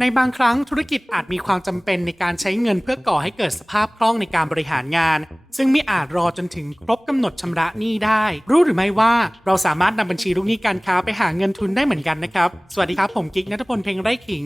ในบางครั้งธุรกิจอาจมีความจำเป็นในการใช้เงินเพื่อก่อให้เกิดสภาพคล่องในการบริหารงาน ซึ่งไม่อาจรอจนถึงครบกำหนดชำระหนี้ได้ รู้หรือไม่ว่าเราสามารถนำบัญชีลูกหนี้การค้าไปหาเงินทุนได้เหมือนกันนะครับ สวัสดีครับผมกิ๊กนัทพลเพ็งไร่ขิง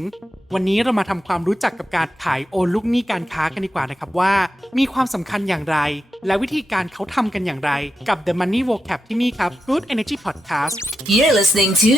วันนี้เรามาทำความรู้จักกับการขายโอนลูกหนี้การค้ากันดีกว่านะครับว่า มีความสำคัญอย่างไร และวิธีการเขาทำกันอย่างไร กับ The Money Vocab ที่นี่ครับ Good Energy Podcast You're listening to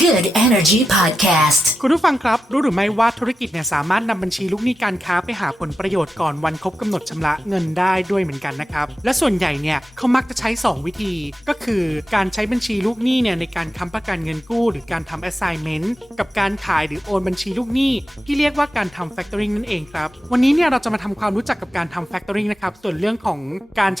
Good Energy Podcast. คุณผู้ฟังครับรู้หรือไม่ว่าธุรกิจเนี่ยสามารถนำบัญชีลูกหนี้การค้าไปหาผลประโยชน์ก่อนวันครบกำหนดชำระเงินได้ด้วยเหมือนกันนะครับและส่วนใหญ่เนี่ยเขามักจะใช้ 2 วิธี ก็คือการใช้บัญชีลูกหนี้เนี่ยในการค้ำประกันเงินกู้ หรือการทำ assignment กับการขายหรือโอนบัญชีลูกหนี้ ที่เรียกว่าการทำ factoring นั่นเองครับ วันนี้เนี่ยเราจะมาทำความรู้จักกับการทำ factoring นะครับส่วนเรื่องของการใ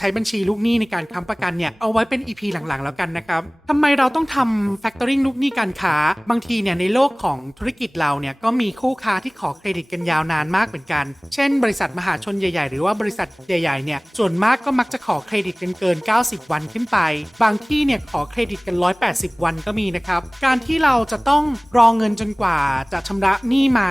ช้บัญชีลูกหนี้ในการค้ำประกันเนี่ยเอาไว้เป็น EP หลังๆ แล้วกันนะครับทำไมเราต้องทำ factoring ลูกหนี้การค้า บางทีเนี่ยในโลกของธุรกิจเราเนี่ยก็มีีคู่ค้าที่ขอเครดิตกันยาวนานมากเหมือนกัน เช่น บริษัทมหาชนใหญ่ๆ หรือว่าบริษัทใหญ่ๆเนี่ยส่วนมากก็มักจะขอเครดิตกันเกิน 90 วันขึ้นไป บางที่เนี่ยขอเครดิตกัน 180 วันก็มีนะครับ การที่เราจะต้องรองเงินจนกว่าจะชำระหนี้มา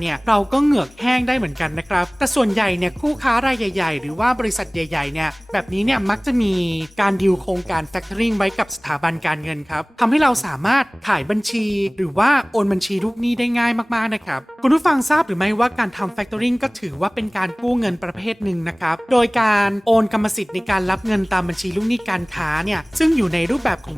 เนี่ยเราก็เหงือกแห้งได้เหมือนกันนะครับ แต่ส่วนใหญ่เนี่ยคู่ค้ารายใหญ่ ๆ หรือว่าบริษัทใหญ่ๆเนี่ยแบบนี้เนี่ยมักจะมีการดิวโครงการ factoring ไว้กับสถาบันการเงินครับทำให้เราสามารถขายบัญชี หรือว่าโอนบัญชีลูกหนี้ได้ง่ายมากๆนะครับ คุณผู้ฟังทราบหรือไม่ว่าการทำ factoring ก็ถือว่าเป็นการกู้เงินประเภทหนึ่งนะครับ โดยการโอนกรรมสิทธิ์ในการรับเงินตามบัญชีลูกหนี้การค้าเนี่ย ซึ่งอยู่ในรูปแบบของ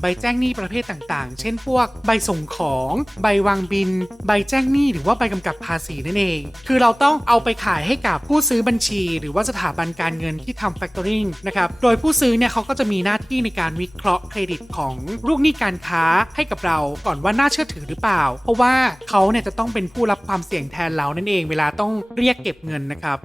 ใบแจ้งหนี้ประเภทต่างๆ เช่นพวกใบส่งของ ใบวางบิน ใบแจ้งหนี้หรือว่าใบกำกับภาษีนั่นเอง คือเราต้องเอาไปขายให้กับผู้ซื้อบัญชี หรือว่าสถาบันการเงินที่ทำ factoring นะครับ โดยผู้ซื้อเนี่ยเขาก็จะมีหน้าที่ในการวิเคราะห์เครดิตของลูกหนี้การค้าให้กับเรา ก่อนว่าน่าเชื่อถือหรือเปล่า เพราะว่าเขาเนี่ยจะต้องเป็นผู้รับความเสสียงแทนเรานั่นเองเวลาต้องเรียกเก็บเงินนะครับ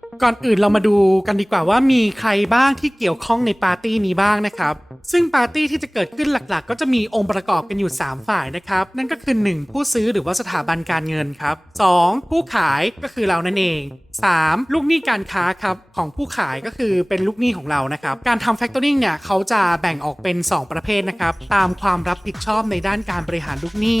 ก่อนอื่นเรามาดูกันดีกว่าว่ามีใครบ้างที่เกี่ยวข้องในปาร์ตี้นี้บ้างนะครับ ซึ่งปาร์ตี้ที่จะเกิดขึ้นหลักๆ ก็จะมีองค์ประกอบกันอยู่ 3 ฝ่ายนะครับ นั่นก็คือ 1 ผู้ซื้อหรือว่าสถาบันการเงินครับ 2 ผู้ขายก็คือเรานั่นเอง 3. ลูกหนี้การค้าครับของผู้ขายก็คือเป็นลูกหนี้ของเรานะครับ การทำ factoring เนี่ยเขาจะแบ่งออกเป็น 2 ประเภทนะครับ ตามความรับผิดชอบในด้านการบริหารลูกหนี้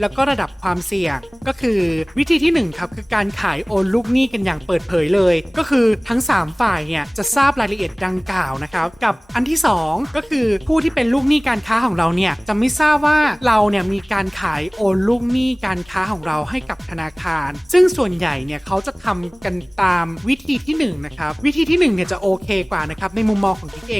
แล้วก็ระดับความเสี่ยงก็คือวิธีที่ 1 ครับ คือการขายโอนลูกหนี้กันอย่างเปิดเผยเลย ก็คือทั้ง 3 ฝ่ายเนี่ยจะทราบรายละเอียดดังกล่าวนะครับกับอันที่ 2 ก็คือผู้ที่เป็นลูกหนี้การค้าของเราเนี่ยจะไม่ทราบว่าเราเนี่ยมีการขายโอนลูกหนี้การค้าของเราให้กับธนาคาร ซึ่งส่วนใหญ่เนี่ยเขาจะทำกันตามวิธีที่1นะครับวิธีที่1เนี่ยจะโอเคกว่านะครับในมุมมองของกิ๊กเอ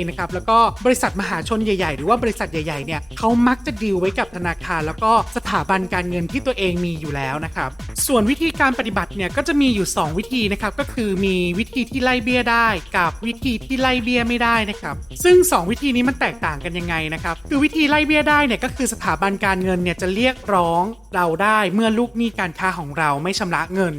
งนะครับแล้วก็บริษัทมหาชนใหญ่ๆ หรือว่าบริษัทใหญ่ๆเนี่ยเขามักจะดีลไว้กับธนาคาร แล้วก็สถาบันการเงินที่ตัวเองมีอยู่แล้วนะครับส่วนวิธีการปฏิบัติเนี่ยก็จะมีอยู่ 2 วิธีนะครับก็คือมีวิธีที่ไล่เบี้ยได้ กับวิธีที่ไล่เบี้ยไม่ได้นะครับซึ่ง 2 วิธีนี้มันแตกต่างกันยังไงนะครับคือวิธีไล่เบี้ยได้เนี่ยก็คือสถาบันการเงินเนี่ยจะเรียกร้อง เราได้เมื่อลูกหนี้การค้าของเราไม่ชำระเงิน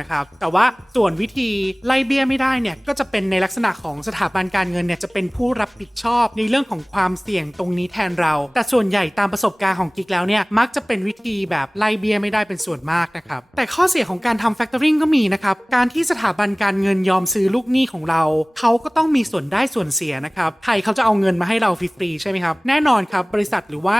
นะครับ แต่ว่าส่วนวิธีไล่เบี้ยไม่ได้เนี่ยก็จะเป็นในลักษณะของสถาบันการเงินเนี่ยจะเป็นผู้รับผิดชอบในเรื่องของความเสี่ยงตรงนี้แทนเรา แต่ส่วนใหญ่ตามประสบการณ์ของกิ๊กแล้วเนี่ยมักจะเป็นวิธีแบบไล่เบี้ยไม่ได้เป็นส่วนมากนะครับ แต่ข้อเสียของการทำ factoring ก็มีนะครับ การที่สถาบันการเงินยอมซื้อลูกหนี้ของเรา เขาก็ต้องมีส่วนได้ส่วนเสียนะครับใครเขาจะเอาเงินมาให้เราฟรีๆใช่ไหมครับ แน่นอนครับบริษัทหรือว่า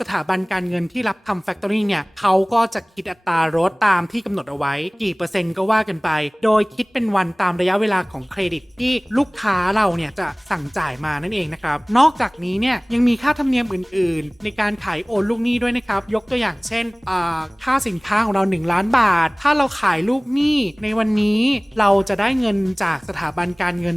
สถาบันการเงินที่รับทำ factoring เนี่ยเขาก็จะคิดอัตราลดตามที่กำหนดเอาไว้ กี่เปอร์เซ็นต์ก็ว่ากันไป โดยคิดเป็นวันตามระยะเวลาของเครดิตที่ลูกค้าเราเนี่ยจะสั่งจ่ายมานั่นเองนะครับ นอกจากนี้เนี่ยยังมีค่าธรรมเนียมอื่น ๆ ในการขายโอนลูกหนี้ด้วยนะครับ ยกตัวอย่างเช่นอ่าค่าสินค้าของเรา 1 ล้านบาท ถ้าเราขายลูกหนี้ในวันนี้เราจะได้เงินจากสถาบันการเงิน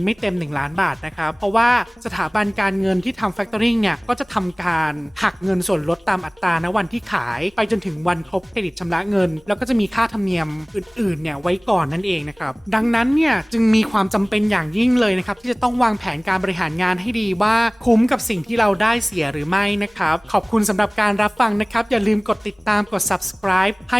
ไม่เต็ม 1 ล้านบาทนะครับ เพราะว่าสถาบันการเงินที่ทำ factoring เนี่ยก็จะทำการหักเงินส่วนลดตามอัตราณวันที่ขายไปจนถึงวันครบเครดิตชำระเงิน แล้วก็จะมีค่าธรรมเนียมอื่นๆเนี่ยไว้ก่อนนั่นเองนะครับดังนั้นเนี่ยจึงมีความจำเป็นอย่างยิ่งเลยนะครับที่จะต้องวางแผนการบริหารงานให้ดีว่าคุ้มกับสิ่งที่เราได้เสียหรือไม่นะครับขอบคุณสำหรับการรับฟังนะครับอย่าลืมกดติดตามกด subscribe ให้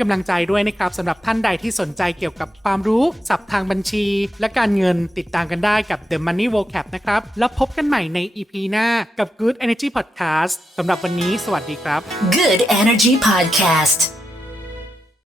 กำลังใจด้วยนะครับสำหรับท่านใดที่สนใจเกี่ยวกับความรู้ศัพท์ทางบัญชี และการเงินติดตามกันได้กับ The Money Vocab นะครับแล้วพบกันใหม่ใน EP หน้ากับ Good Energy Podcast สำหรับวันนี้สวัสดีครับ Good Energy Podcast.